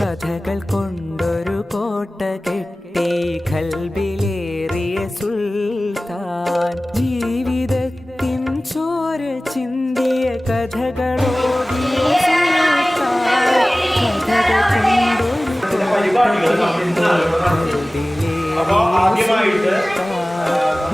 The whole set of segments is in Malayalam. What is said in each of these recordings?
കഥകൾ കൊണ്ടൊരു കോട്ട കെട്ടി കൽബിലേറിയ സുൽത്താൻ. ജീവിതത്തിൻ ചോര ചിന്തിയ കഥകളോടിയ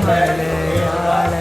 മലയാള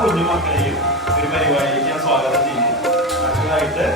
കുഞ്ഞുമക്കളെയും ഒരു പരിപാടിയിലേക്ക് ഞാൻ സ്വാഗതം ചെയ്യുന്നു. അടുത്തതായിട്ട്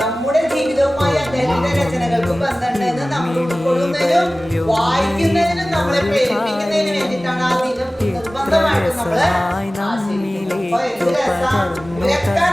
നമ്മുടെ ജീവിതവുമായി അദ്ദേഹത്തിന്റെ രചനകൾക്ക് ബന്ധമുണ്ടെന്ന് നമ്മൾ ഉൾക്കൊള്ളുന്നതിനും വായിക്കുന്നതിനും നമ്മളെ പ്രേരിപ്പിക്കുന്നതിനും വേണ്ടിയിട്ടാണ് ആ ദിനം നിർബന്ധമായിട്ട് നമ്മൾ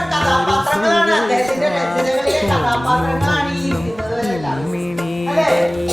കഥാപാത്രങ്ങളാണ് അദ്ദേഹത്തിന്റെ രചനകളിലെ കഥാപാത്രങ്ങളാണ് ഈ ഇരിക്കുന്നത്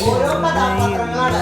ഓരോ കഥാപാത്രങ്ങളാണ്.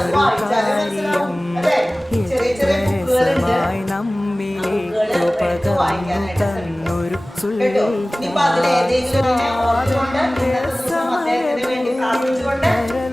കേട്ടോ? ഇനിയിപ്പോ അതിലേതെങ്കിലും ഒന്നിനെ ഓർത്തുകൊണ്ട് ഇന്നത്തെ ദിവസം അദ്ദേഹത്തിന് വേണ്ടി പ്രാർത്ഥിച്ചുകൊണ്ട്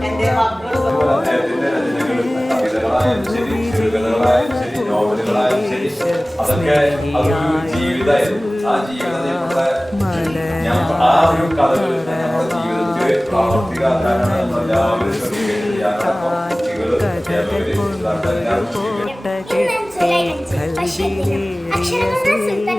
എന്റെ വാക്കുകൾ അതുപോലെ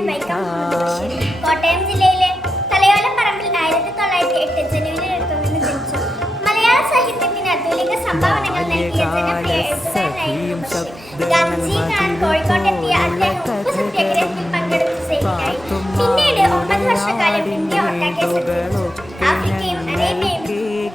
അദ്ദേഹത്തിന്റെ രചനകളും കവിതകളായാലും ശരി ചെറുകഥകളായാലും ശരി നോവലുകളായാലും ശരി അതൊക്കെ അതൊരു ജീവിതമായിരുന്നു ആ ജീവിതത്തിലുള്ള ഞാൻ ആ ഒരു കഥകൾ നമ്മുടെ ജീവിതത്തിൽ പ്രാവർത്തികമാക്കാനാണ് നമ്മൾ എല്ലാവരും ശ്രമിക്കേണ്ടത് ഞാനടക്കം കുട്ടികളും അധ്യാപകരും രക്ഷിതാക്കളും എല്ലാവരും ശ്രമിക്കേണ്ടത് കോട്ടയം ജില്ലയിലെ തലയോലപ്പറമ്പിൽ ആയിരത്തി തൊള്ളായിരത്തി എട്ട് ജനുവരി എടുത്തുനിന്ന് ജനിച്ചു മലയാള സാഹിത്യത്തിന് അതുലിക സംഭാവനകൾ നൽകിയ ജനപ്രിയ എഴുത്തുകാരനായിരുന്നു ബഷീർ. ഗാന്ധിജി കാണാൻ കോഴിക്കോട്ടെത്തിയ അദ്ദേഹം ഉപ്പു സത്യാഗ്രഹത്തിൽ പങ്കെടുത്ത് സൈനികനായി പിന്നീട് ഒമ്പത് വർഷക്കാലം ഇന്ത്യ ഒട്ടാകെ സഞ്ചരിച്ചു ആഫ്രിക്കയും അറേബ്യയും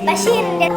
ബഷീറിന്റെ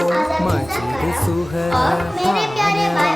और मेरे प्यारे भाई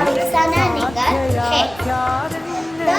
റോളിക്സാന നിഗർ ഹേ ഡോസ്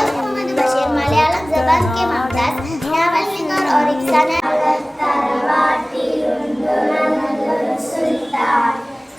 മുഹമ്മദ് ബഷീർ മലയാളം ജബാൻ കെ മംതാസ് നാവൽ സിംഗർ ഓറിക്സാന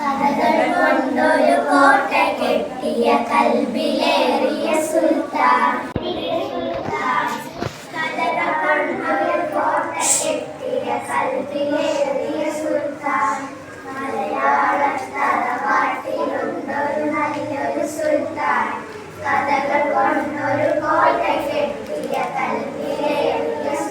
കഥകൾ കൊണ്ടൊരു കോട്ട കെട്ടിയ കൽബിലേ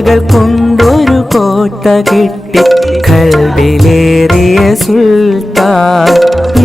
കഥകൾ കൊണ്ടൊരു കോട്ട കെട്ടി കൽവിലേറിയ സുൽത്താൻ.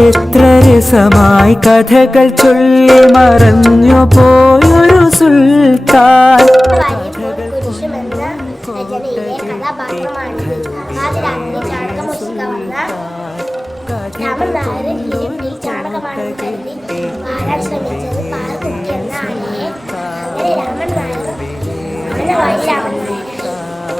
എത്ര രസമായി കഥകൾ ചൊല്ലി മറഞ്ഞു പോയൊരു സുൽത്താൻ.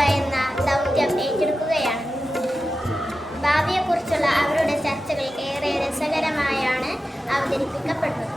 എന്ന ദൗത്യം ഏറ്റെടുക്കുകയാണ്. ഭാവിയെക്കുറിച്ചുള്ള അവരുടെ ചർച്ചകൾ ഏറെ രസകരമായാണ് അവതരിപ്പിക്കപ്പെടുന്നത്.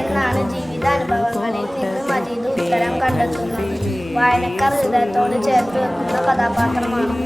എന്നാണ് ജീവിതാനുഭവങ്ങളിൽ മജീദ് ഉത്തരം കണ്ടെത്തുന്നത്. വായനക്കാർ ഹൃദയത്തോട് ചേർത്ത് വെക്കുന്ന കഥാപാത്രമാണ്.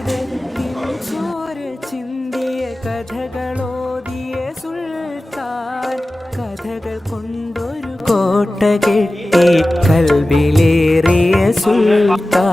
കഥകൾ കൊണ്ടൊരു കോട്ട കെട്ടി കൽവിലേറിയ സുൽത്താൻ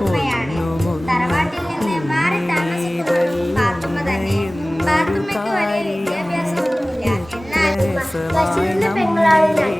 പാത്തുമ്മയാണ് തറവാട്ടിൽ നിന്ന് മാറി താമസിക്കുന്നത് തന്നെ പാത്തുമ്മയ്ക്ക് വലിയ വിദ്യാഭ്യാസമൊന്നുമില്ല എന്നാൽ ബഷീറിന്റെ പെങ്ങളാണ് ഞാൻ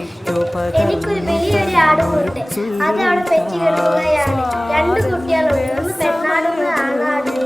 എനിക്കൊരു വലിയൊരു ആടുമുണ്ട്. അത് അവിടെ പെറ്റി കിടക്കുകയാണ് രണ്ട് കുട്ടികളുണ്ട്. ഒന്ന് പെണ്ണാടും ആണാടും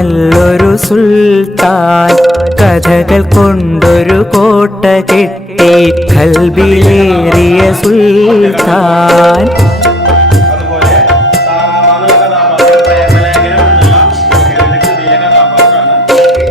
നല്ലൊരു സുൽത്താൻ. കഥകൾ കൊണ്ടൊരു കോട്ട കെട്ടി കൽബിലേറിയ സുൽത്താൻ.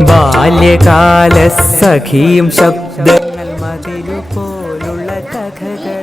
ബാല്യകാല സഖിയും ശബ്ദങ്ങൾ മതിലു പോലുള്ള കഥകളും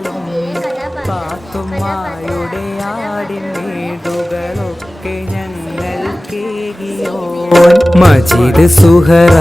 മജിദ് സുഹറ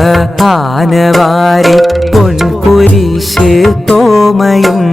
ആനവാരി പൊൻകുരിശ് തോമയും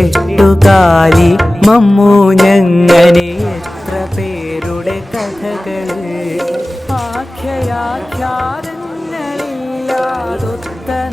എട്ടുകാലി മമ്മു ഞങ്ങനെ എത്ര പേരുടെ കഥകൾ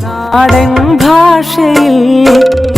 നാടൻ ഭാഷയിൽ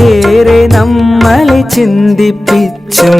ഏറെ നമ്മളെ ചിന്തിപ്പിച്ചും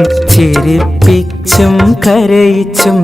ചിരിപ്പിച്ചും കരയിച്ചും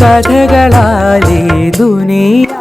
കഥകളാലേ ദുനിയാ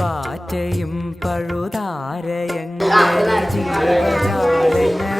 പാറ്റയും പഴുതാരയങ്ങളെ ജീവജാലങ്ങളാകെയും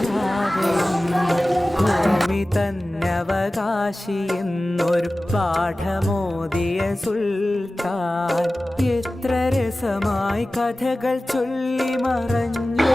ഭൂമി തന്നവകാശി എന്നൊരു പാഠമോദിയ സുൽത്താൻ. എത്ര രസമായി കഥകൾ ചൊല്ലി മറഞ്ഞു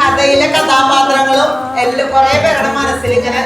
കഥയിലെ കഥാപാത്രങ്ങളും എല്ലാം കുറെ പേരുടെ മനസ്സിൽ ഇങ്ങനെ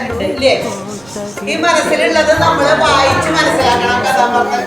ഈ മനസ്സിലുള്ളത് നമ്മൾ വായിച്ച് മനസ്സിലാക്കണം കഥാപാത്രങ്ങളെ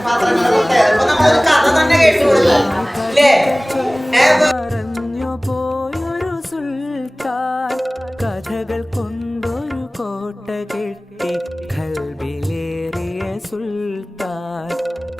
പ്രത്യേകത ഇപ്പൊ നമ്മളൊരു കഥ തന്നെ കേട്ടു കൊടുക്കണം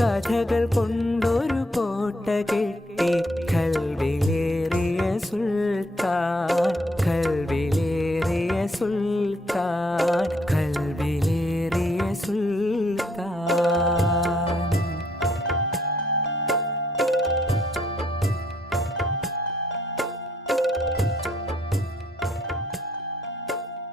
കഥകൾ കൊണ്ട്